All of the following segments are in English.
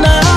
night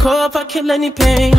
Cope, I kill any pain.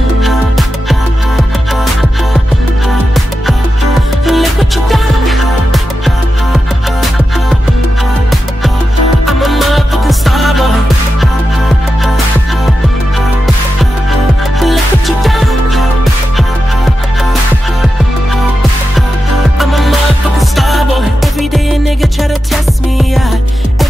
Look what you got.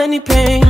any pain.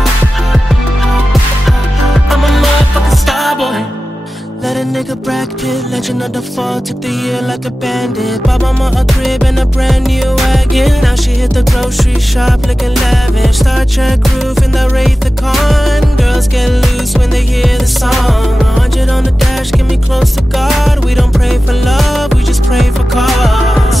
Pitt, legend of the fall, took the year like a bandit. Bought mama a crib and a brand new wagon. Now she hit the grocery shop looking lavish. Star Trek roof in the Wraith the Con. Girls get loose when they hear the song. 100 on the dash, get me close to God. We don't pray for love, we just pray for cause.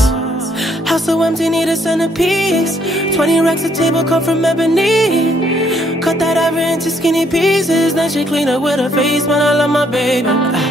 House so empty, need a centerpiece. 20 racks of table cut from ebony. Cut that ever into skinny pieces. Then she clean up with her face, man. I love my baby.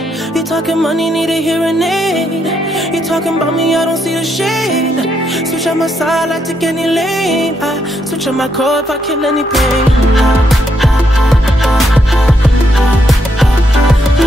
Talking money, need a hearing aid. You talking about me, I don't see the shade. Switch on my side, I take any lane. I switch on my core if I kill any pain.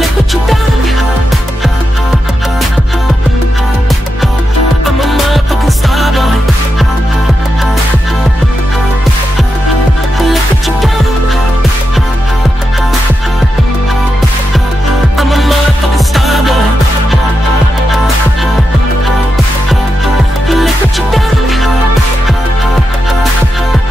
Look what you done.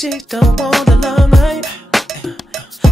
She don't want the limelight.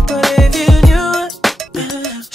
But if you knew it,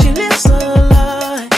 she lives her life.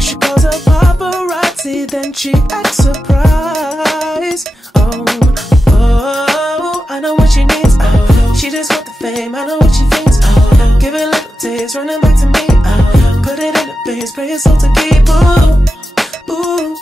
She calls a paparazzi, then she acts surprised. Oh, oh, oh, I know what she needs. Oh, she just want the fame. I know what she thinks. Oh, give it a little taste, running back to me. Oh, oh, put it in the face, pray it's all to keep. Ooh, ooh,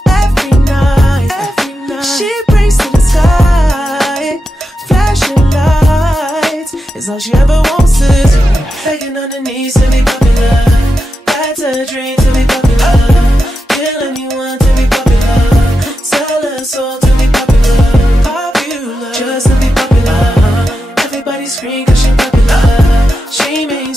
she ever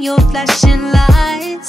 your flashing lights.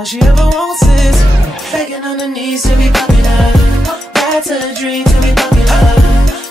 All she ever wants is begging on her knees to be popular. That's a dream to be popular.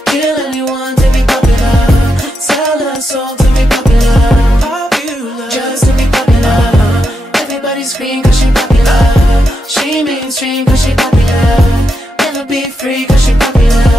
Kill anyone to be popular. Sell her soul to be popular. Popular, just to be popular. Everybody scream cause she popular. She mainstream cause she popular. Never be free cause she popular.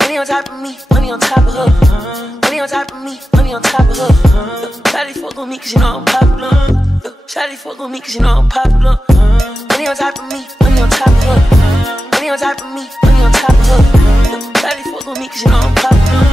Money on top of me, money on top of her. Money on top of me, money on top of her. Shawty fuck on me cause you know I'm popular. Shawty fuck on me cause you know I'm popular. Money on top of me, money on top of her. Money on top of me, money on top of her. Shawty fuck on me cause you know I'm popular.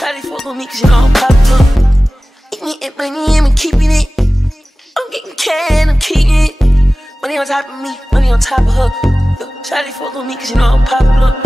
Shawty fuck on me cause you know I'm popular. Eating it, money, I'm keeping it. I'm getting can, I'm keeping it. Money on top of me, money on top of her. Shawty fuck on me cause you know I'm popular,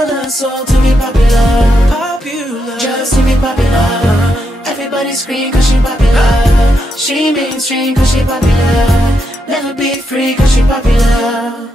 Her soul to be popular. Popular. Just to be popular. Everybody scream cause she popular. She mainstream cause she popular. Never be free cause she popular.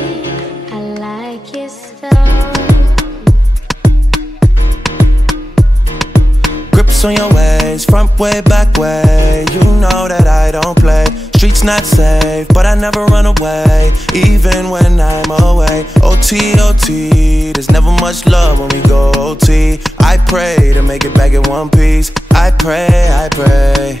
On your ways, front way, back way. You know that I don't play. Streets not safe, but I never run away, even when I'm away. OT, OT, there's never much love when we go OT. I pray to make it back in one piece. I pray, I pray.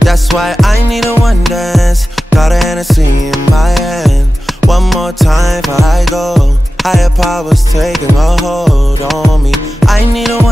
That's why I need a one dance. Got a Hennessy in my hand. One more time before I go. Higher powers taking a hold on me. I need a one.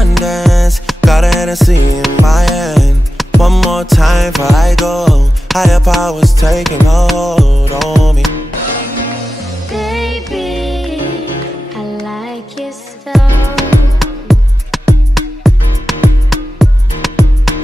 Hennessy in my hand. One more time before I go. Higher powers taking a hold on me. Baby, I like your style.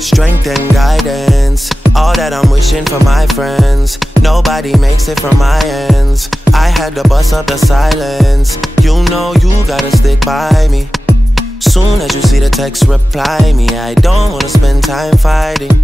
Strength and guidance, all that I'm wishing for my friends. Nobody makes it from my ends. I had to bust up the silence. You know you gotta stick by me. Soon as you see the text, reply me. I don't wanna spend time fighting.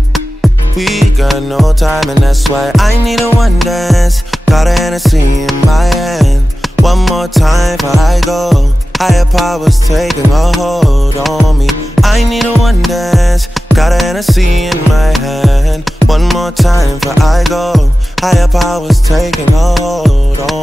We got no time, and that's why I need a one dance. Got a Hennessy in my hand. One more time before I go. Higher powers taking a hold on me. I need a one dance. Got a Hennessy in my hand. One more time before I go. Higher powers taking a hold on me.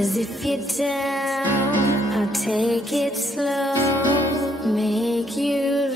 Cause if you're down, I'll take it slow, make you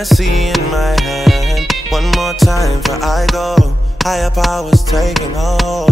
Hennessy in my hand. One more time before I go. Higher powers taking hold